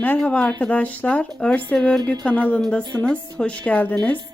Merhaba arkadaşlar, Örsev Örgü kanalındasınız. Hoş geldiniz.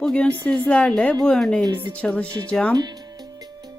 Bugün sizlerle bu örneğimizi çalışacağım.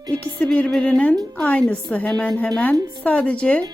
İkisi birbirinin aynısı hemen hemen. Sadece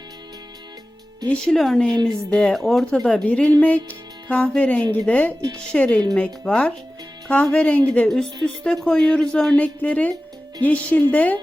yeşil örneğimizde ortada bir ilmek, kahverengi de ikişer ilmek var. Kahverengi de üst üste koyuyoruz örnekleri. Yeşilde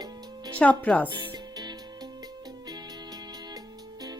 çapraz.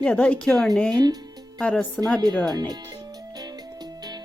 Ya da iki örneğin arasına bir örnek.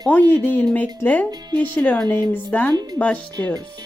17 ilmekle yeşil örneğimizden başlıyoruz.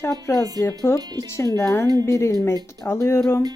Çapraz yapıp içinden bir ilmek alıyorum.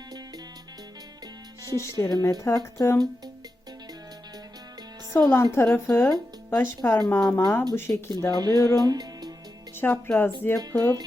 Şişlerime taktım. Kısa olan tarafı baş parmağıma bu şekilde alıyorum. Çapraz yapıp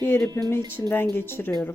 diğer ipimi içinden geçiriyorum.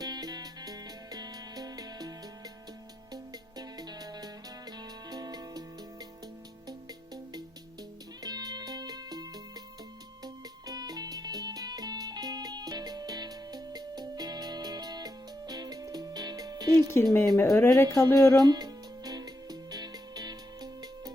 İlk ilmeğimi örerek alıyorum.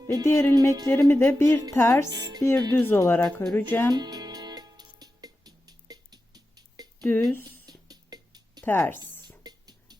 Ve diğer ilmeklerimi de bir ters bir düz olarak öreceğim. Düz, ters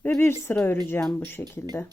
ve bir sıra öreceğim bu şekilde.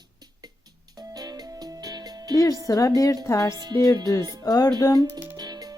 Bir sıra bir ters bir düz ördüm.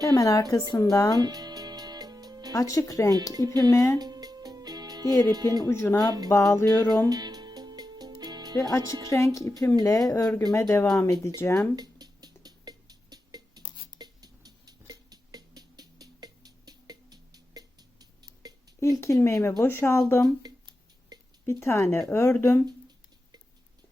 Hemen arkasından açık renk ipimi diğer ipin ucuna bağlıyorum ve açık renk ipimle örgüme devam edeceğim. İlk ilmeğimi boşaldım. Bir tane ördüm.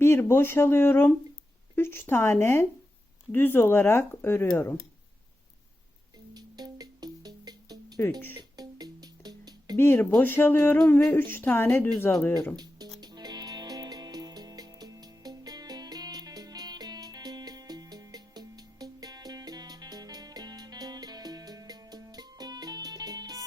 Bir boşalıyorum. 3 tane düz olarak örüyorum. 3 bir boşalıyorum ve 3 tane düz alıyorum.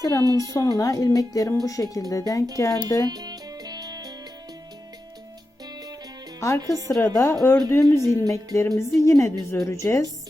Sıramın sonuna ilmeklerim bu şekilde denk geldi. Arka sırada ördüğümüz ilmeklerimizi yine düz öreceğiz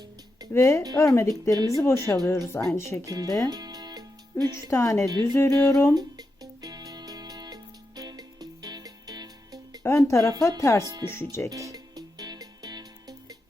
ve örmediklerimizi boşalıyoruz aynı şekilde. 3 tane düz örüyorum. Ön tarafa ters düşecek.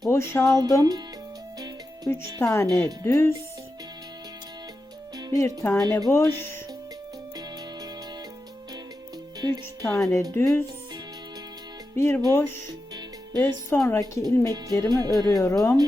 Boşaldım. 3 tane düz bir tane boş. 3 tane düz. Bir boş. Ve sonraki ilmeklerimi örüyorum.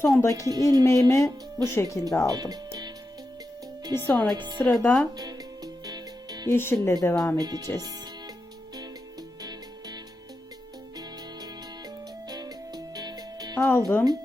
Sondaki ilmeğimi bu şekilde aldım. Bir sonraki sırada yeşille devam edeceğiz. Aldım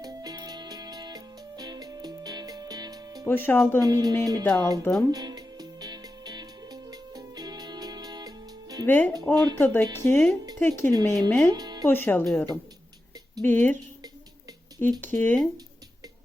boşaldığım ilmeğimi de aldım. Ve ortadaki tek ilmeğimi boşalıyorum. 1 2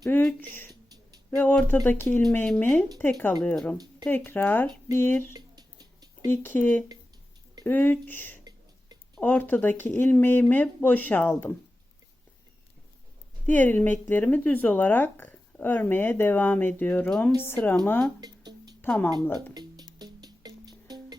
3 ve ortadaki ilmeğimi tek alıyorum. Tekrar 1 2 3 ortadaki ilmeğimi boşaldım. Diğer ilmeklerimi düz olarak örmeye devam ediyorum. Sıramı tamamladım.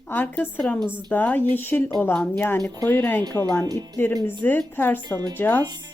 Arka sıramızda yeşil olan yani koyu renk olan iplerimizi ters alacağız.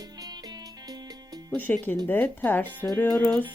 Bu şekilde ters örüyoruz.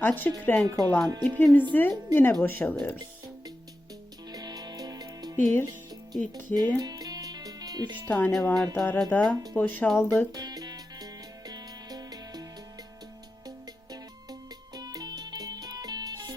Açık renk olan ipimizi yine boşalıyoruz. 1 2 3 tane vardı arada boşaldık.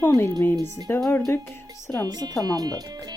Son ilmeğimizi de ördük. Sıramızı tamamladık.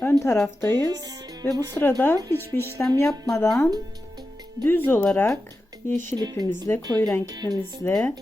Ön taraftayız ve bu sırada hiçbir işlem yapmadan düz olarak yeşil ipimizle koyu renk ipimizle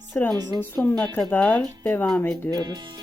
sıramızın sonuna kadar devam ediyoruz.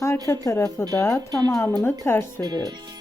Arka tarafı da tamamını ters örüyoruz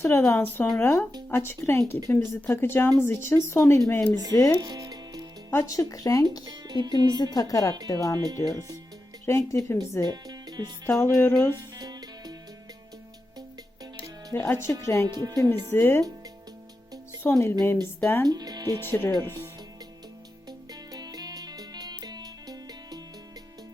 Sıradan sonra açık renk ipimizi takacağımız için son ilmeğimizi açık renk ipimizi takarak devam ediyoruz. Renkli ipimizi üste alıyoruz. Ve açık renk ipimizi son ilmeğimizden geçiriyoruz.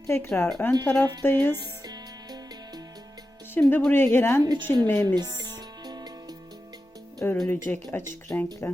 Tekrar ön taraftayız. Şimdi buraya gelen 3 ilmeğimiz örülecek açık renkle.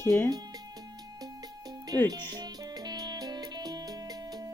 2 3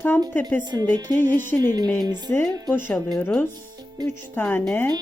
Tam tepesindeki yeşil ilmeğimizi boşalıyoruz. 3 tane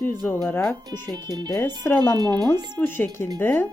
düz olarak bu şekilde sıralamamız bu şekilde.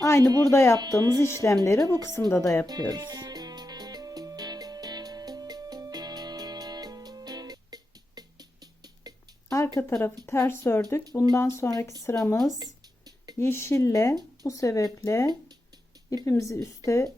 Aynı burada yaptığımız işlemleri bu kısımda da yapıyoruz. Arka tarafı ters ördük. Bundan sonraki sıramız yeşille bu sebeple ipimizi üste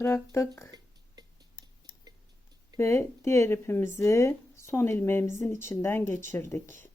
bıraktık ve diğer ipimizi son ilmeğimizin içinden geçirdik.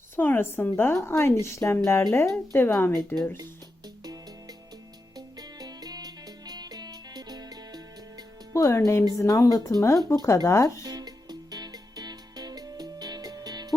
Sonrasında aynı işlemlerle devam ediyoruz. Bu örneğimizin anlatımı bu kadar.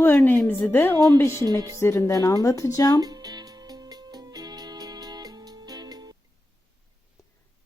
Bu örneğimizi de 15 ilmek üzerinden anlatacağım.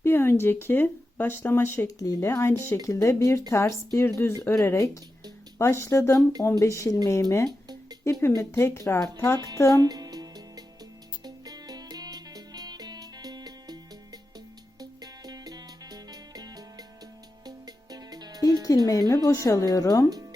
Bir önceki başlama şekliyle aynı şekilde bir ters bir düz örerek başladım 15 ilmeğimi. İpimi tekrar taktım. İlk ilmeğimi boşalıyorum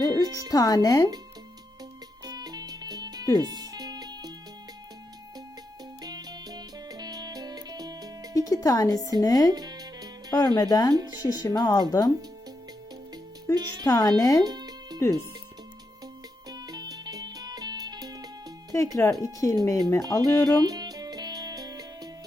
ve 3 tane düz. İki tanesini örmeden şişime aldım. 3 tane düz. Tekrar iki ilmeğimi alıyorum.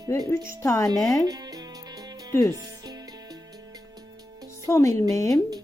Ve 3 tane düz. Son ilmeğim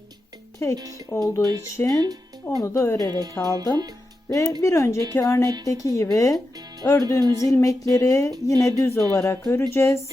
tek olduğu için onu da örerek aldım. Ve bir önceki örnekteki gibi ördüğümüz ilmekleri yine düz olarak öreceğiz.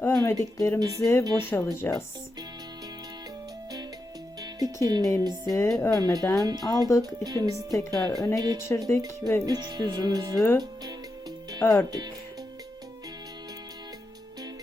Örmediklerimizi boşalacağız. İki ilmeğimizi örmeden aldık. İpimizi tekrar öne geçirdik ve üç düzümüzü ördük.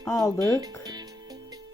Aldık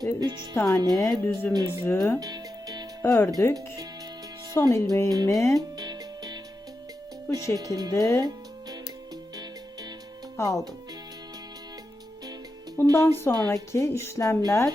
ve 3 tane düzümüzü ördük. Son ilmeğimi bu şekilde aldım. Bundan sonraki işlemler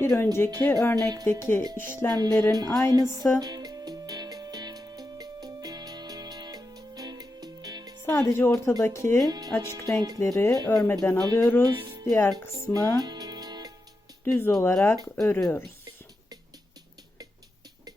bir önceki örnekteki işlemlerin aynısı. Sadece ortadaki açık renkleri örmeden alıyoruz. Diğer kısmı düz olarak örüyoruz.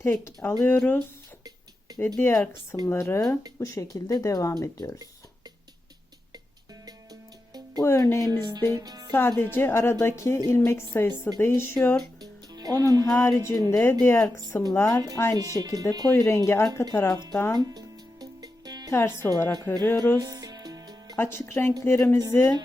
Tek alıyoruz ve diğer kısımları bu şekilde devam ediyoruz. Bu örneğimizde sadece aradaki ilmek sayısı değişiyor. Onun haricinde diğer kısımlar aynı şekilde koyu rengi arka taraftan ters olarak örüyoruz. Açık renklerimizi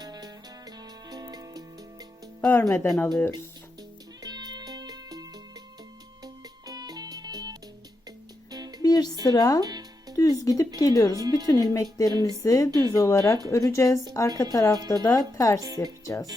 örmeden alıyoruz. Bir sıra düz gidip geliyoruz. Bütün ilmeklerimizi düz olarak öreceğiz. Arka tarafta da ters yapacağız.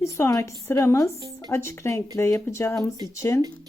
Bir sonraki sıramız açık renkle yapacağımız için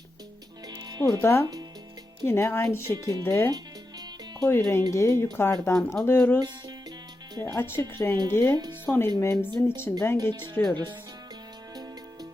burada yine aynı şekilde koyu rengi yukarıdan alıyoruz ve açık rengi son ilmeğimizin içinden geçiriyoruz.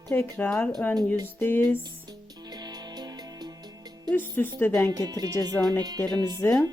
Tekrar ön yüzdeyiz. Üst üste denk getireceğiz örneklerimizi.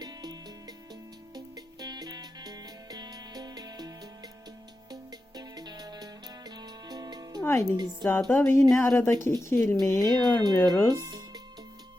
Aynı hizada ve yine aradaki iki ilmeği örmüyoruz.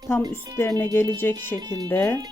Tam üstlerine gelecek şekilde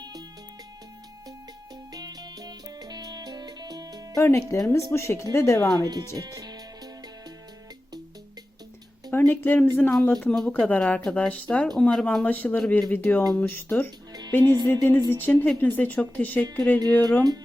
Örneklerimiz bu şekilde devam edecek. Örneklerimizin anlatımı bu kadar arkadaşlar. Umarım anlaşılır bir video olmuştur. Beni izlediğiniz için hepinize çok teşekkür ediyorum.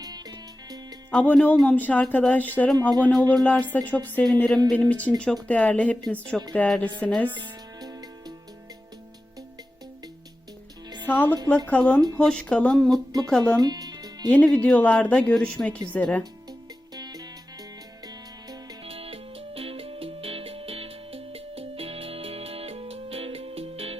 Abone olmamış arkadaşlarım abone olurlarsa çok sevinirim. Benim için çok değerli. Hepiniz çok değerlisiniz. Sağlıkla kalın, hoş kalın, mutlu kalın. Yeni videolarda görüşmek üzere.